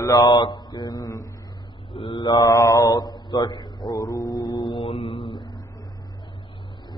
ولكن لا تشعرون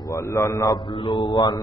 ولنبلونكم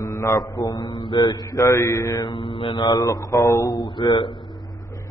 بشيء من الخوف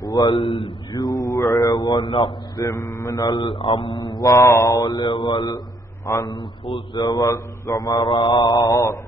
والجوع ونقص من الأموال والأنفس والثمرات.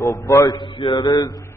وبشر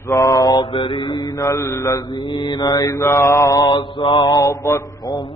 الصابرين الذين إذا أصابتهم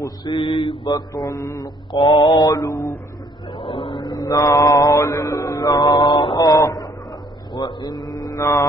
مصيبة قالوا إنا لله وإنا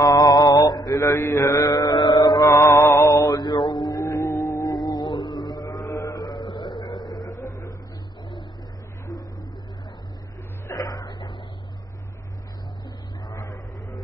إليه راجعون.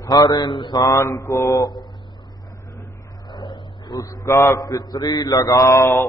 ہر انسان کو اس کا فطری لگاؤ،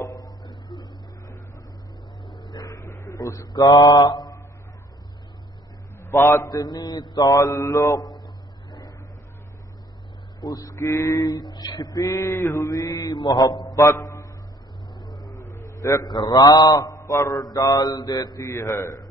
اس کا باطنی تعلق، اس کی چھپی ہوئی محبت ایک راہ پر ڈال دیتی ہے۔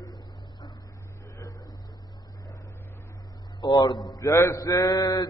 اور جیسے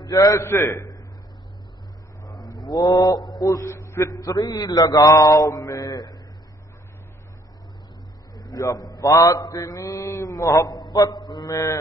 جیسے وہ اس فطری لگاؤ میں یا باطنی محبت میں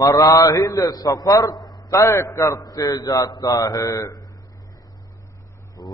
مراحل سفر طے کرتے جاتا ہے،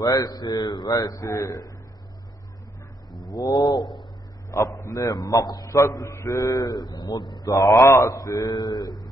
ویسے ویسے وہ اپنے مقصد سے، مدعا سے،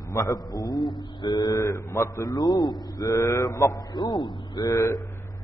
محبوب سے، مطلوب سے، مقصود سے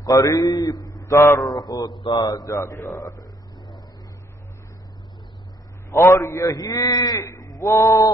قریب تر ہوتا جاتا ہے۔ اور یہی وہ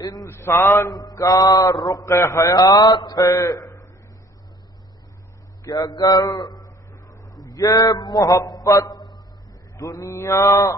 انسان کا رق حیات ہے کہ اگر یہ محبت دنیا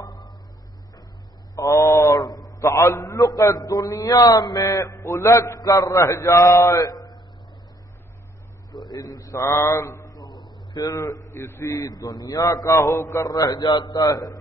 اور تعلق دنیا میں الجھ کر رہ جائے تو انسان پھر اسی دنیا کا ہو کر رہ جاتا ہے۔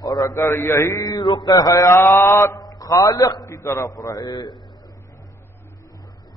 اور اگر یہی رخ حیات خالق کی طرف رہے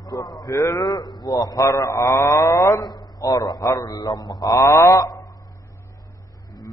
تو پھر وہ ہر آن اور ہر لمحہ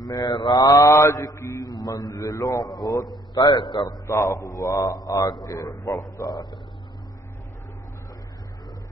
معراج کی منزلوں کو طے کرتا ہوا آگے بڑھتا ہے۔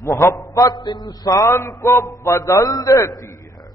محبت انسان کو بدل دیتی ہے۔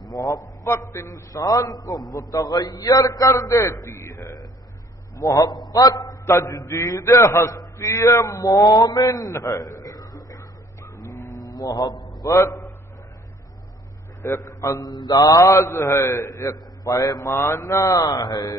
محبت انسان کو متغیر کر دیتی ہے۔ محبت تجدید ہستی مومن ہے۔ محبت ایک انداز ہے، ایک پیمانہ ہے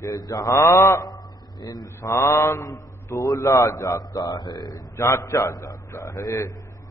کہ جہاں انسان تولا جاتا ہے، جانچا جاتا ہے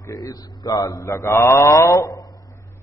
کہ اس کا لگاؤ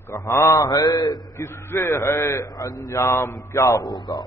کہاں ہے، کس سے ہے، انجام کیا ہوگا۔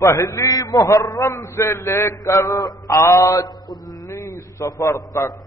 پہلی محرم سے لے کر آج انیس سفر تک،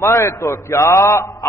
میں تو کیا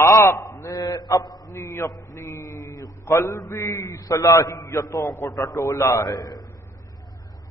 آپ نے اپنی اپنی قلبی صلاحیتوں کو ٹٹولا ہے۔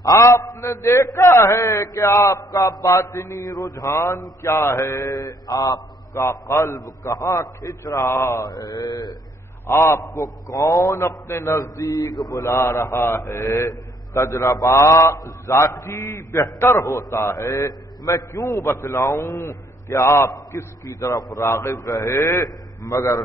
آپ نے دیکھا ہے کہ آپ کا باطنی رجحان کیا ہے۔ آپ کا قلب کہاں کھچ رہا ہے؟ آپ کو کون اپنے نزدیک بلا رہا ہے؟ تجربہ ذاتی بہتر ہوتا ہے۔ میں کیوں بتلاؤں؟ کہ آپ کس کی طرف راغب رہے، مگر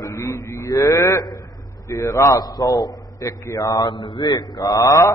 لیجیے تیرہ سو اکیانوے کا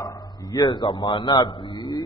یہ زمانہ بھی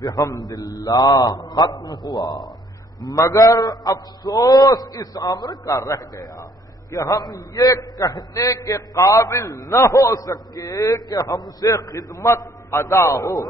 بحمد اللہ ختم ہوا۔ مگر افسوس اس امر کا رہ گیا کہ ہم یہ کہنے کے قابل نہ ہو سکے کہ ہم سے خدمت ادا ہو۔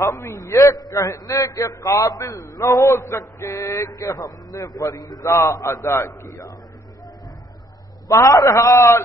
ہم یہ کہنے کے قابل نہ ہو سکے کہ ہم نے فریضہ ادا کیا۔ بہرحال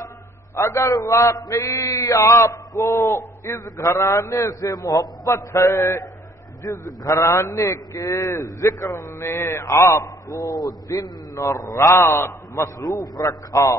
اگر واقعی آپ کو اس گھرانے سے محبت ہے، جس گھرانے کے ذکر نے آپ کو دن اور رات مصروف رکھا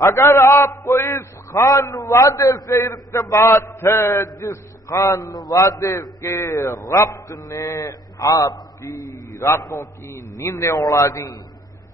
اگر آپ کو اس خان وادے سے ارتباط ہے، جس خان وادے کے ربط نے آپ کی راتوں کی نیندیں اڑا دیں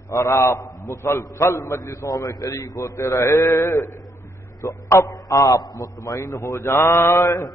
اور آپ مسلسل مجلسوں میں شریک ہوتے رہے، تو اب آپ مطمئن ہو جائیں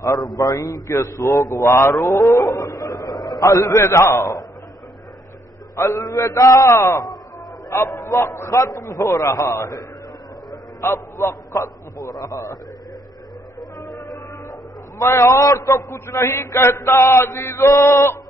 اور بئی کے سوگوارو الوداع۔ الوداع اب وقت ختم ہو رہا ہے۔ اب وقت ختم ہو رہا ہے۔ میں اور تو کچھ نہیں کہتا عزیزوں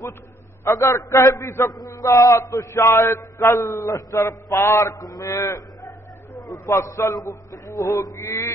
کچھ اگر کہہ بھی سکوں گا تو شاید کل لشکر پارک میں مفصل گفتگو ہوگی۔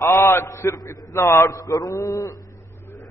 آج صرف اتنا عرض کروں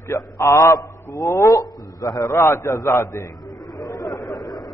کہ آپ کو زہرا جزا دیں گے۔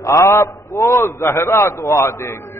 آپ کو زہرا دعا دیں گے۔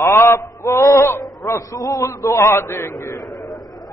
آپ کو رسول دعا دیں گے۔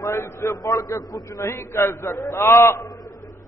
میں اس سے بڑھ کے کچھ نہیں کہہ سکتا۔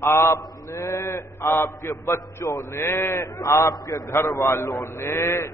آپ نے آپ کے بچوں نے، آپ کے گھر والوں نے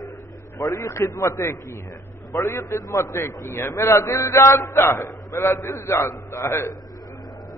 بڑی خدمتیں کی ہیں۔ بڑی خدمتیں کی ہیں۔ میرا دل جانتا ہے، میرا دل جانتا ہے۔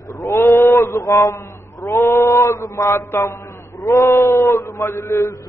روز غم، روز ماتم، روز مجلس۔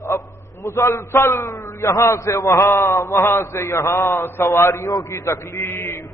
اب مسلسل یہاں سے وہاں وہاں سے یہاں، سواریوں کی تکلیف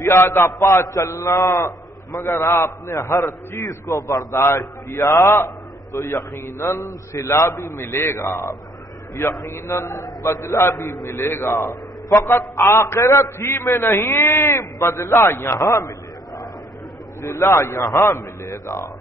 یادہ پا چلنا، مگر آپ نے ہر چیز کو برداشت کیا تو یقیناً سلا بھی ملے گا، یقیناً بدلہ بھی ملے گا۔ فقط آخرت ہی میں نہیں، بدلہ یہاں ملے گا، سلا یہاں ملے گا۔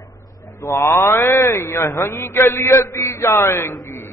دعائیں یہیں کے لیے دی جائیں گی۔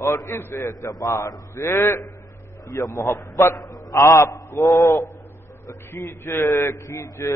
اور اس اعتبار سے یہ محبت آپ کو کھینچے کھینچے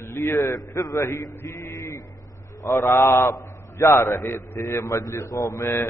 لیے پھر رہی تھی اور آپ جا رہے تھے مجلسوں میں۔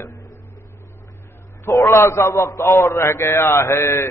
تھوڑا سا وقت اور رہ گیا ہے،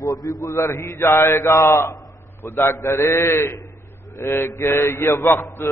وہ بھی گزر ہی جائے گا۔ خدا کرے کہ یہ وقت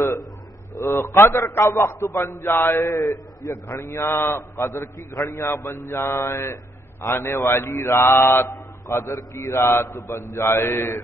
قدر کا وقت بن جائے، یہ گھڑیاں، قدر کی گھڑیاں بن جائیں، آنے والی رات قدر کی رات بن جائے۔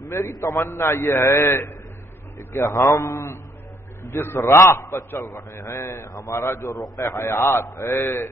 میری تمنا یہ ہے کہ ہم جس راہ پر چل رہے ہیں، ہمارا جو رخ حیات ہے،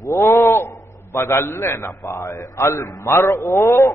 وہ بدلنے نہ پائے۔ المر او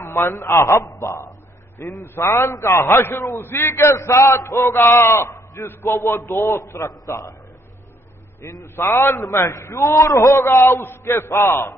من احبا انسان کا حشر اسی کے ساتھ ہوگا جس کو وہ دوست رکھتا ہے۔ انسان محشور ہوگا اس کے ساتھ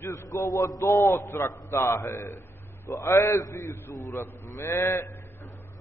جس کو وہ دوست رکھتا ہے۔ تو ایسی صورت میں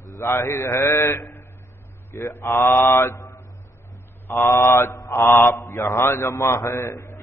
ظاہر ہے کہ آج آج آپ یہاں جمع ہیں۔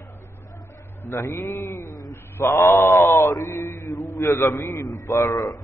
نہیں، ساری روئے زمین پر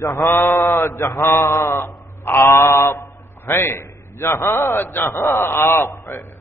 جہاں جہاں آپ ہیں، جہاں جہاں آپ ہیں،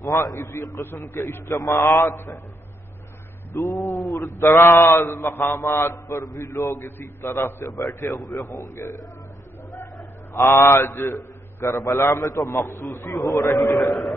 وہاں اسی قسم کے اجتماعات ہیں۔ دور دراز مقامات پر بھی لوگ اسی طرح سے بیٹھے ہوئے ہوں گے۔ آج کربلا میں تو مخصوصی ہو رہی ہے۔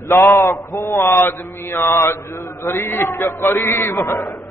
لاکھوں آدمی آج ذریع کے قریب ہیں۔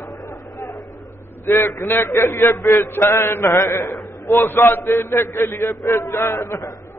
دیکھنے کے لیے بے چین ہے، پوسا دینے کے لیے بے چین ہے۔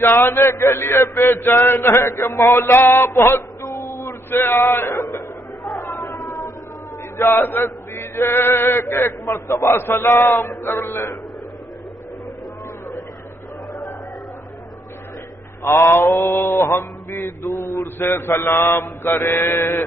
جانے کے لیے بے چین ہے کہ مولا بہت دور سے آئے اجازت دیجیے کہ ایک مرتبہ سلام کر لیں۔ آؤ، ہم بھی دور سے سلام کریں۔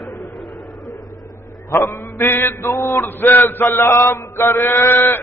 ہم بھی دور سے سلام کریں،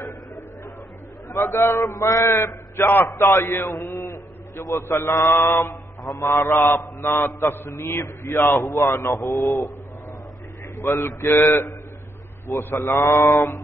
مگر میں چاہتا یہ ہوں کہ وہ سلام ہمارا اپنا تصنیف کیا ہوا نہ ہو، بلکہ وہ سلام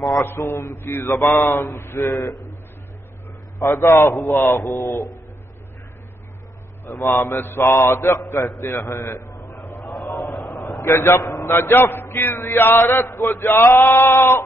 معصوم کی زبان سے ادا ہوا ہو۔ امام صادق کہتے ہیں کہ جب نجف کی زیارت کو جاؤ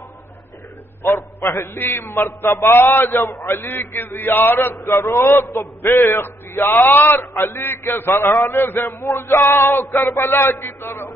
اور پہلی مرتبہ جب علی کی زیارت کرو تو بے اختیار علی کے سرحانے سے مڑ جاؤ کربلا کی طرف۔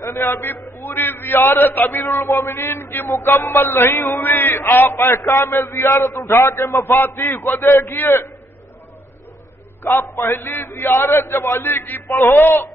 یعنی ابھی پوری زیارت امیر المومنین کی مکمل نہیں ہوئی، آپ احکام زیارت اٹھا کے مفاتی کو دیکھیے۔ کا پہلی زیارت جب علی کی پڑھو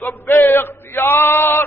تو بے اختیار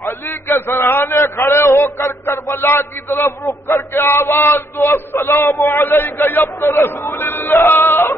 علی کے سرحانے کھڑے ہو کر کربلا کی طرف رخ کر کے آواز دو، السلام علیکم یبت رسول اللہ۔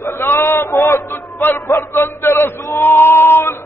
سلام ہو تجھ پر فرزند رسول۔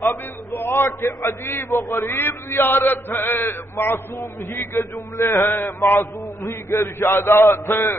اب اس دعا کے عجیب و غریب زیارت ہے، معصوم ہی کے جملے ہیں، معصوم ہی کے ارشادات ہیں۔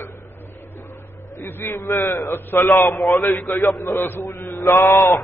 اسی میں السلام علیکم یبن رسول اللہ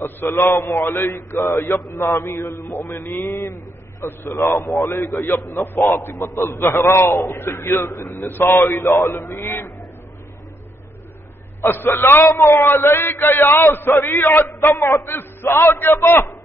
السلام علیکم یبن امیر المؤمنین، السلام علیکم یبن فاطمة الزہراء سید النساء العالمین۔ السلام علیکم یا سریع الدمعت الساقبہ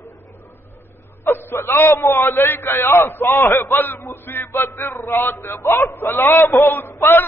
السلام علیکم یا صاحب المصیبت الراتبہ سلام ہو اس پر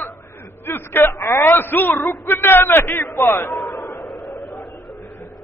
جس کے آنسو رکنے نہیں پائے،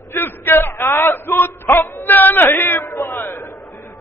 جس کے آنسو تھمنے نہیں پائے۔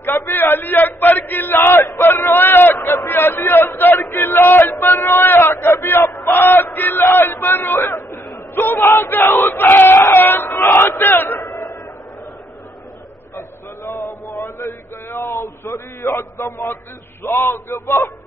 کبھی علی اکبر کی لاش پر رویا، کبھی علی اصغر کی لاش پر رویا، کبھی عباس کی لاش پر رویا۔ صبح سے حسین روتے علیکم یا سری دمات کے وقت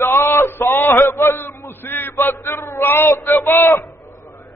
یا صاحب المصیبت الراتبہ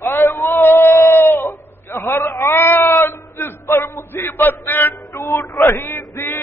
اے وہ کہ ہر آن جس پر مصیبتیں ٹوٹ رہی تھی،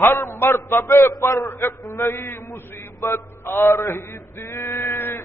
ہر مرتبے پر ایک نئی مصیبت آ رہی تھی۔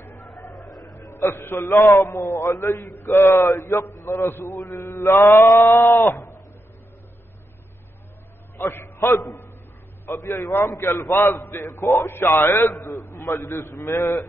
السلام علیکم یبن رسول اللہ۔ اشہد۔ اب یہ امام کے الفاظ دیکھو، شاید مجلس میں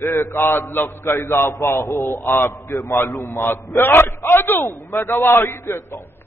ایک آدھ لفظ کا اضافہ ہو آپ کے معلومات میں۔ اشہد، میں گواہی دیتا ہوں۔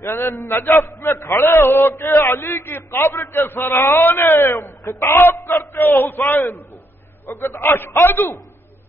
یعنی نجف میں کھڑے ہو کے علی کی قبر کے سرحانے خطاب کرتے ہو حسین کو۔ اشہد،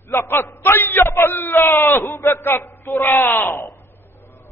لقد طیب اللہ بکترا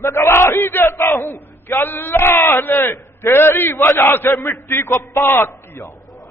میں گواہی دیتا ہوں کہ اللہ نے تیری وجہ سے مٹی کو پاک کیا۔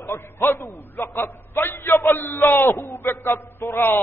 اشہد لقد طیب اللہ بکترا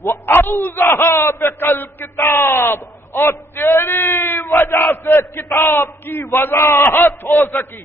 وہ اوزہ بکل کتاب اور تیری وجہ سے کتاب کی وضاحت ہو سکی۔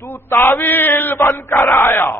تو تعویل بن کر آیا،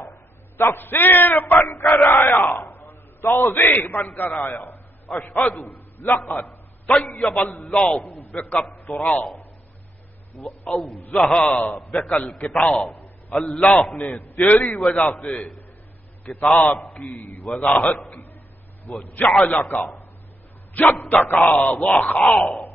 تفسیر بن کر آیا، توضیح بن کر آیا۔ اشہد لقد طیب اللہ بکترا اوزہ بکل کتاب اللہ نے تیری وجہ سے کتاب کی وضاحت کی۔ وہ جال کا جب کا وہ خاؤ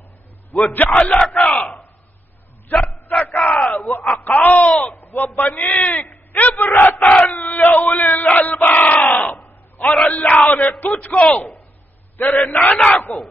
وہ جال کا جب کا وہ اقاؤ وہ بنیک عبرتن الباب اور اللہ نے تجھ کو، تیرے نانا کو،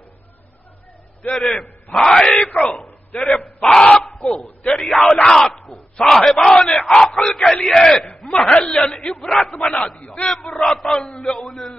تیرے بھائی کو، تیرے باپ کو، تیری اولاد کو صاحبان عقل کے لیے محل عبرت بنا دیا۔ عبرت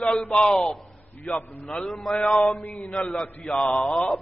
الباب۔ یب نل میامین التیاب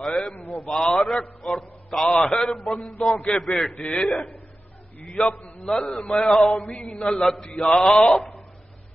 اے مبارک اور طاہر بندوں کے بیٹے یب نل میامین التیاب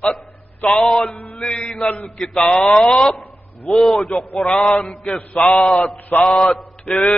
اتالین الکتاب۔ وہ جو قرآن کے ساتھ ساتھ تھے۔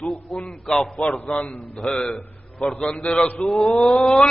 تو ان کا فرزند ہے۔ فرزند رسول،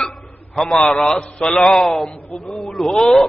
ہمارا سلام قبول ہو۔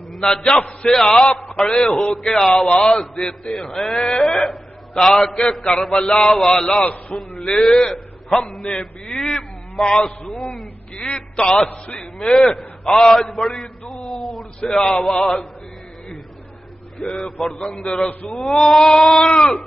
نجف سے آپ کھڑے ہو کے آواز دیتے ہیں تاکہ کربلا والا سن لے۔ ہم نے بھی معصوم کی تاثری میں آج بڑی دور سے آواز دی کہ فرزند رسول،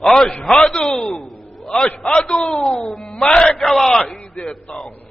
اشہدو۔ اشہدو، میں گواہی دیتا ہوں۔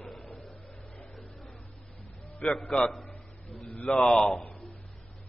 اللہ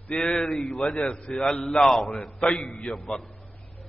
تیری وجہ سے اللہ نے طیبت،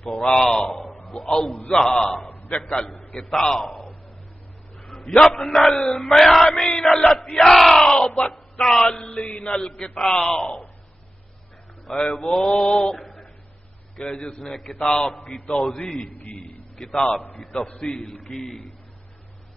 تراب اوزہ بکل، کتاب۔ یبن المیامین الاتیاب التالین الکتاب۔ اے وہ کہ جس نے کتاب کی توضیح کی۔ کتاب کی تفصیل کی،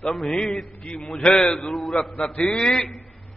تمہید کی مجھے ضرورت نہ تھی،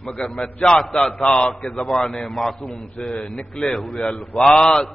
مگر میں چاہتا تھا کہ زبان معصوم سے نکلے ہوئے الفاظ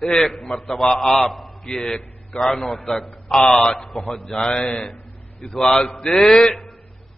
ایک مرتبہ آپ کے کانوں تک آج پہنچ جائیں۔ اس واسطے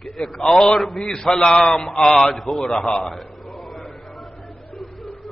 کہ ایک اور بھی سلام آج ہو رہا ہے۔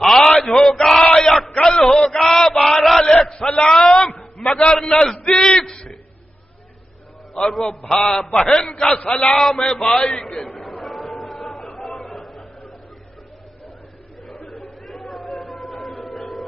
آج ہوگا یا کل ہوگا، بارہ ایک سلام مگر نزدیک سے۔ اور وہ بہن کا سلام ہے بھائی کے لیے۔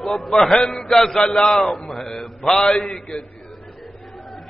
وہ بہن کا سلام ہے بھائی کے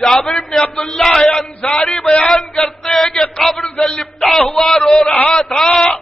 جابر ابن عبداللہ انصاری بیان کرتے ہیں کہ قبر سے لپٹا ہوا رو رہا تھا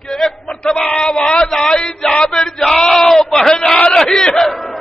کہ ایک مرتبہ آواز آئی، جابر جاؤ، بہن آ رہی ہے۔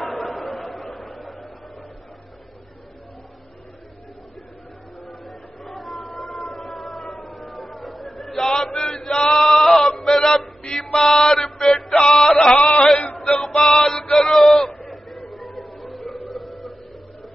جابر جا، میرا بیمار بیٹا آ رہا ہے، استقبال کرو۔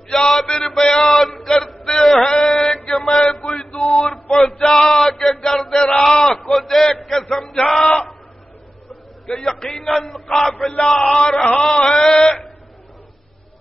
جابر بیان کرتے ہیں کہ میں کچھ دور پہنچا کے گرد راہ کو دیکھ کے سمجھا کہ یقیناً قافلہ آ رہا ہے۔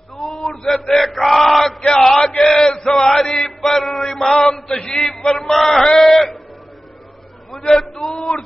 دور سے دیکھا کہ آگے سواری پر امام تشریف فرما ہے۔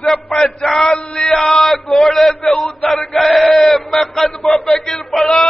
سے پہچان لیا، گھوڑے سے اتر گئے، میں قدموں پہ گر پڑا،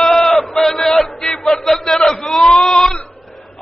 میں نے کی برتن رسول،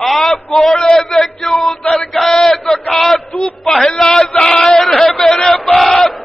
آپ گھوڑے سے کیوں اتر گئے؟ تو کہا، تو پہلا ظاہر ہے میرے پاس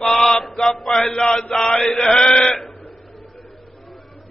باپ کا پہلا ظاہر ہے۔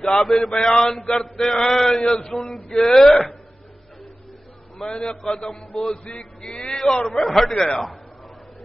جابر بیان کرتے ہیں یہ سن کے۔ میں نے قدم بوسی کی اور میں ہٹ گیا۔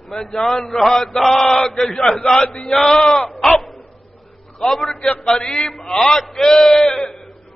میں جان رہا تھا کہ شہزادیاں اب قبر کے قریب آ کے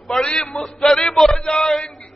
بڑی مسترب ہو جائیں گی۔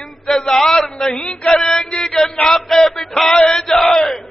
انتظار نہیں کریں گی کہ ناکے بٹھائے جائیں۔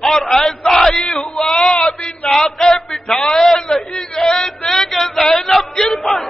اور ایسا ہی ہوا، ابھی ناکے بٹھائے نہیں گئے تھے کہ زینب گر پڑ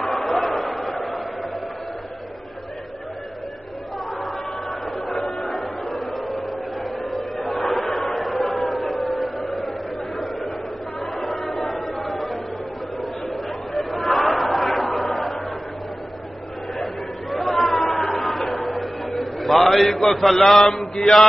بھائی کو سلام کیا۔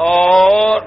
اور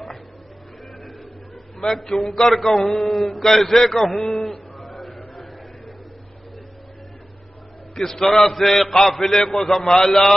میں کیوں کر کہوں؟ کیسے کہوں؟ کس طرح سے قافلے کو سنبھالا؟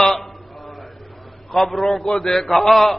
خبروں کو دیکھا؟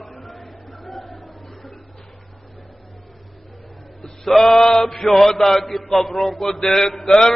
سب شہدا کی قبروں کو دیکھ کر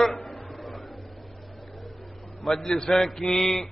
مجلسیں کی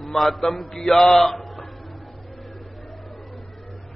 ماتم کیا۔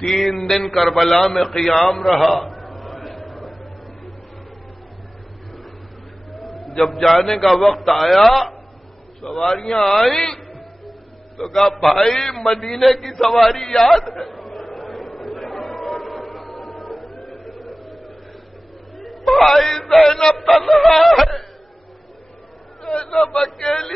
تین دن کربلا میں قیام رہا۔ جب جانے کا وقت آیا، سواریاں آئیں تو کہا، بھائی، مدینے کی سواری یاد ہے۔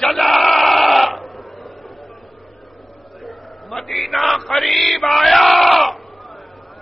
چلا مدینہ قریب آیا۔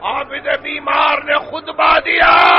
عابد بیمار نے خطبہ دیا۔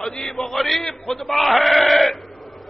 عجیب و غریب خطبہ ہے۔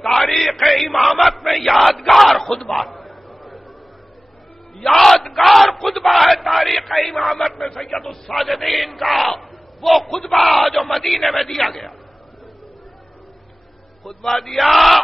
تاریخ امامت میں یادگار خطبہ۔ یادگار خطبہ ہے تاریخ امامت میں سید الساجدین کا۔ وہ خطبہ جو مدینے میں دیا گیا۔ خطبہ دیا۔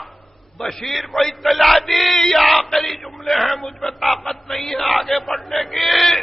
بشیر کو اطلاع دی یہ آخری جملے ہیں، مجھ میں طاقت نہیں ہے آگے بڑھنے کی۔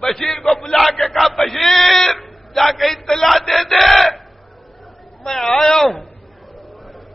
بشیر کو بلا کے کہا، بشیر جا کے اطلاع دے دے۔ میں آیا ہوں۔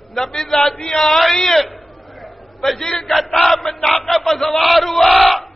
نبی زادیاں آئی ہیں بشیر کہتا، میں ناکے پر سوار ہوا۔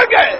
target.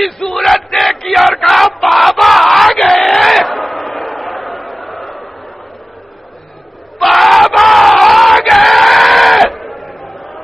میری صورت دیکھی اور کہا، بابا آ گئے. بابا آ گئے.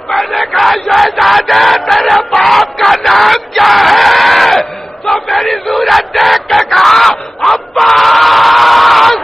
میں نے کہا شہزادے تیرے باپ کا نام کیا ہے؟ تو میری صورت دیکھ کے کہا، عباس!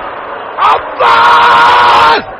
عباس!